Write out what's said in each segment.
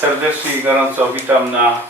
Serdecznie i gorąco witam na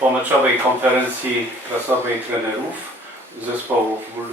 pomeczowej konferencji prasowej trenerów zespołów Wól,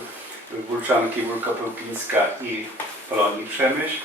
Wólczanki, Wólka Pełpińska i Polonii Przemyśl.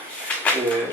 Y,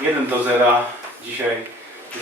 1 do 0 dzisiaj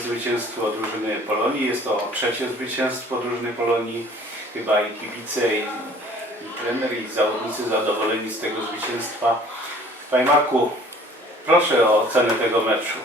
zwycięstwo drużyny Polonii. Jest to trzecie zwycięstwo drużyny Polonii. Chyba i kibice, i, i trener, i zawodnicy zadowoleni z tego zwycięstwa. Panie Marku, proszę o ocenę tego meczu.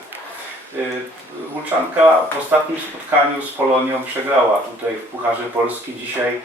Y, Wólczanka w ostatnim spotkaniu z Polonią przegrała tutaj w Pucharze Polski. Dzisiaj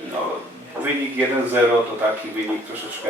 no, wynik 1-0 to taki wynik troszeczkę,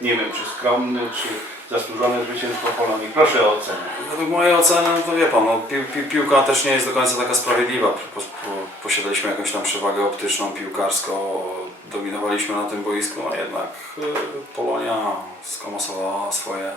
nie wiem czy skromny, czy zasłużone zwycięstwo Polonii. Proszę o ocenę. Według mojej oceny, no to wie pan, no, pi, pi, piłka też nie jest do końca taka sprawiedliwa. Po, po, posiadaliśmy jakąś tam przewagę optyczną, piłkarską, dominowaliśmy na tym boisku, a jednak y, Polonia skomasowała swoje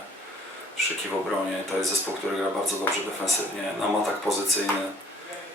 szyki w obronie. To jest zespół, który gra bardzo dobrze defensywnie, nam atak pozycyjny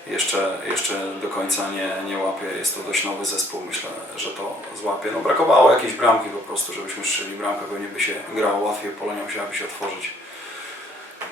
jeszcze, jeszcze do końca nie, nie łapie. Jest to dość nowy zespół, myślę, że to złapie. No, brakowało jakiejś bramki po prostu, żebyśmy strzeli bramkę, pewnie by się grało łatwiej, Polonia musiałaby się otworzyć.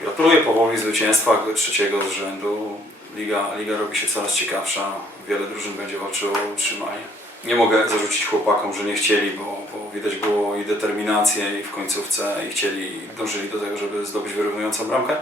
Gratuluję powoli zwycięstwa trzeciego z rzędu. Liga, liga robi się coraz ciekawsza. Wiele drużyn będzie walczyło o utrzymanie. Nie mogę zarzucić chłopakom, że nie chcieli, bo, bo widać było i determinację i w końcówce i chcieli, dążyli do tego, żeby zdobyć wyrównującą bramkę.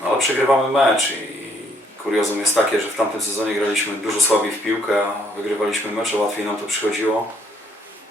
No ale przegrywamy mecz i kuriozum jest takie, że w tamtym sezonie graliśmy dużo słabiej w piłkę, a wygrywaliśmy mecze, łatwiej nam to przychodziło.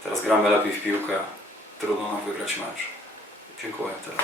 Teraz gramy lepiej w piłkę, trudno nam wygrać mecz. Dziękuję, tyle.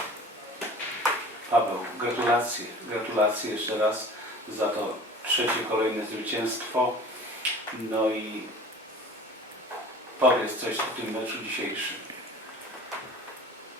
Paweł, gratulacje. Gratulacje jeszcze raz za to trzecie kolejne zwycięstwo. No i powiedz coś o tym meczu dzisiejszym.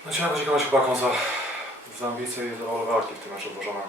No chciałem podziękować chłopakom za, za ambicje i za rolę walki w tym meczu włożone.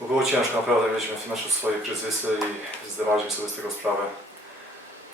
Bo było ciężko, naprawdę mieliśmy w tym meczu swoje kryzysy i zdawaliśmy sobie z tego sprawę.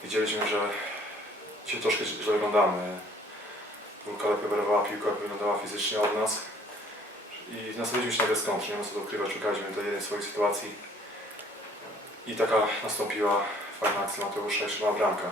Widzieliśmy, że się troszkę źle wyglądamy. Wulka lepiej operowała piłkę, wyglądała fizycznie od nas. I nastawiliśmy się na dyskont, nie ma co to ukrywać, szukaliśmy tej jednej swojej sytuacji. I taka nastąpiła fajna akcja Mateusza, jeszcze ma bramka.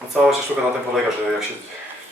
No, cała się sztuka na tym polega, że jak się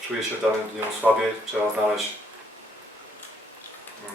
czuje się w danym dniu słabiej, trzeba znaleźć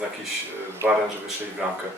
jakiś y, wariant, żeby strzelić bramkę.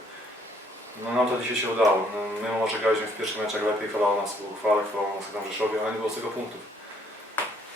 No nam to dzisiaj się udało. No, my może graliśmy w pierwszych meczach lepiej, chwalało nas uchwale, chwalało nas tam Rzeszowie, ale nie było z tego punktów.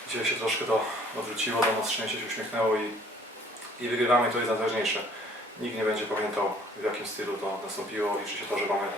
Dzisiaj się troszkę to odwróciło, do nas szczęście się uśmiechnęło i, i wygrywamy, to jest najważniejsze. Nikt nie będzie pamiętał w jakim stylu to nastąpiło. Liczy się to, że mamy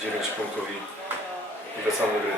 9 punktów i, i gry.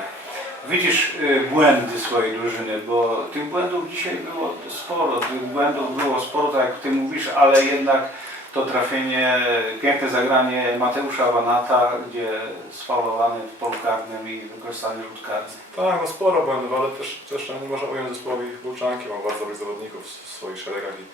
Widzisz y, błędy swojej drużyny, bo tych błędów dzisiaj było sporo, tych błędów było sporo, tak jak Ty mówisz, ale jednak to trafienie, piękne zagranie Mateusza Wanata, gdzie sfaulowany w polu karnym i wykorzystany rzut karny. Tak, no sporo błędów, ale też, też nie można ująć zespołowi Wólczanki. Ma bardzo dobrych zawodników w swoich szeregach i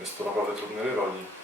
jest to naprawdę trudny rywal i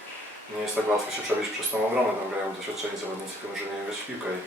nie jest tak łatwo się przebić przez tą obronę. Tam grają doświadczeni zawodnicy, którzy umieją grać w piłkę i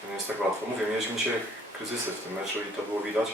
to nie jest tak łatwo. Mówię, mieliśmy dzisiaj kryzysy w tym meczu i to było widać.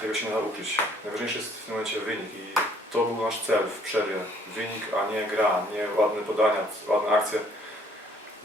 Tego się nie da ukryć. Najważniejszy jest w tym momencie wynik i to był nasz cel w przerwie. Wynik, a nie gra, nie ładne podania, ładne akcje.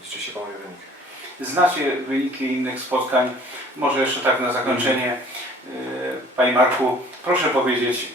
Liczy się panowie wynik. Znacie wyniki innych spotkań. Może jeszcze tak na zakończenie, y, Panie Marku, proszę powiedzieć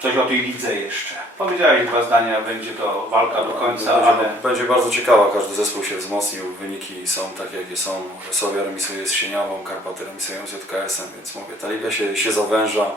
coś o tej lidze jeszcze. Powiedziałeś dwa zdania, będzie to walka do końca, będzie, ale będzie bardzo ciekawa, każdy zespół się wzmocnił, wyniki są takie jakie są. Sowia remisuje z Sieniawą, Karpaty remisują z JKS-em, więc mówię, ta liga się, się zawęża.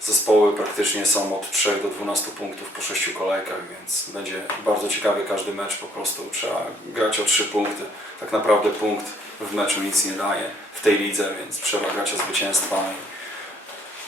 Zespoły praktycznie są od 3 do 12 punktów po 6 kolejkach, więc będzie bardzo ciekawy każdy mecz, po prostu trzeba grać o 3 punkty. Tak naprawdę punkt w meczu nic nie daje w tej lidze, więc trzeba grać o zwycięstwa.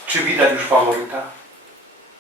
czy widać już faworyta?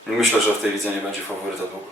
Myślę, że w tej lidze nie będzie faworyta długo.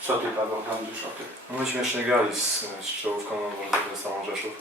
Co Ty Paweł sądzisz o tym? No myśmy jeszcze nie grali z, z czołówką, no może tylko z samą Rzeszów,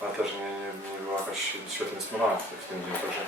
ale też nie, nie, nie była jakaś świetnie dysponowana w, w tym dniu, także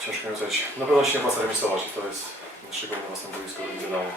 ciężko mi ocenić. Na pewno się nie opłaca remisować i to jest szczególnie na własnym boisku lidze daje.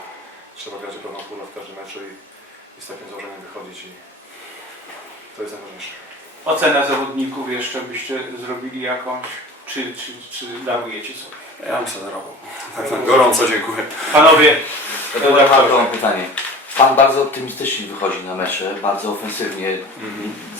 Trzeba grać o pewną pulę w każdym meczu i, i z takim założeniem wychodzić i to jest najważniejsze. Ocenę zawodników jeszcze byście zrobili jakąś? Czy, czy, czy darujecie sobie? Ja bym sobie darował. Tak, tak, gorąco dziękuję. Panowie, To ja bardzo mam pytanie. Pan bardzo optymistycznie wychodzi na mecze, bardzo ofensywnie.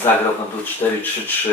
Zagrał na to 4-3-3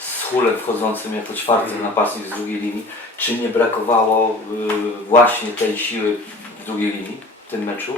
z Hulem wchodzącym jako czwarty Mhm. napastnik z drugiej linii. Czy nie brakowało y, właśnie tej siły w drugiej linii w tym meczu?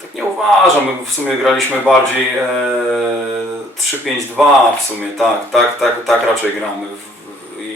Tak nie uważam, my w sumie graliśmy bardziej e, 3-5-2 w sumie, tak, tak, tak, tak raczej gramy w,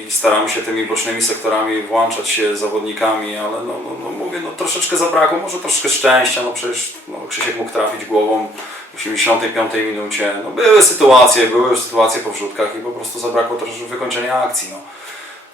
i staramy się tymi bocznymi sektorami włączać się zawodnikami, ale no, no, no mówię, no troszeczkę zabrakło, może troszkę szczęścia, no przecież no, Krzysiek mógł trafić głową w 85 minucie, no były sytuacje, były sytuacje po wrzutkach i po prostu zabrakło troszeczkę wykończenia akcji, no.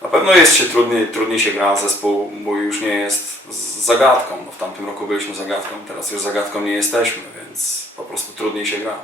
Na pewno jest się trudniej, trudniej się gra zespół, bo już nie jest zagadką. No, w tamtym roku byliśmy zagadką, teraz już zagadką nie jesteśmy, więc po prostu trudniej się gra.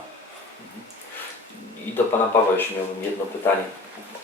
I do Pana Pawła jeszcze miałbym jedno pytanie.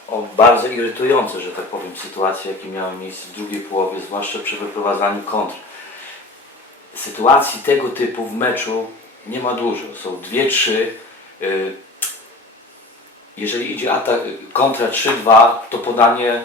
O bardzo irytujące, że tak powiem, sytuacje, jakie miały miejsce w drugiej połowie, zwłaszcza przy wyprowadzaniu kontr. Sytuacji tego typu w meczu nie ma dużo. Są dwie, trzy. Y, Jeżeli idzie atak, kontra 3-2, to podanie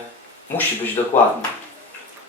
musi być dokładne.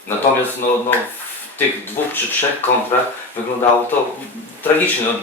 Natomiast no, no, w tych dwóch czy trzech kontrach wyglądało to tragicznie. No,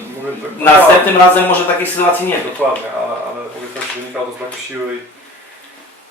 następnym razem może takiej sytuacji nie być. Dokładnie, ale, ale mówię też wynikało to z braku siły i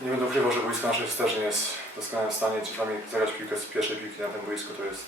nie będę ukrywał, że boisko nasze też nie jest w doskonałym stanie. Czasami zagrać piłkę z pierwszej piłki na tym boisku to jest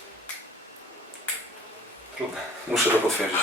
trudne. Muszę to potwierdzić.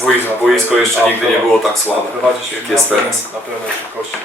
Boisko, boisko jeszcze nigdy nie było tak słabe, Prowadzić jak na jest teraz. Na pełnej szybkości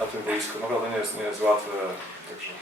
na tym boisku. Naprawdę nie jest, nie jest łatwe, także...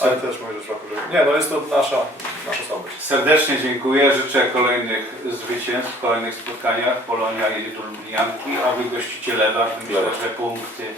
Ale też mówię, że szlaku, że... Nie, no jest to nasza, nasza słabość. Serdecznie dziękuję. Życzę kolejnych zwycięstw w kolejnych spotkaniach. Polonia jedzie do Lublianki, a wy gościcie Lewat. Myślę, że punkty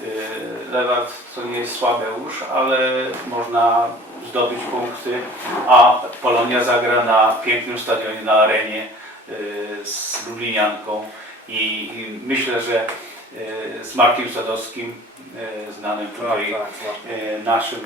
yy, Lewat to nie jest słabe już, ale można zdobyć punkty, a Polonia zagra na pięknym stadionie, na arenie yy, z Lublinianką i, myślę, że yy, z Markiem Sadowskim, znanym Tak, tutaj tak, e, naszym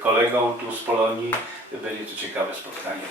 kolegą tu z Polonii będzie to ciekawe spotkanie.